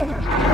Ha ha ha!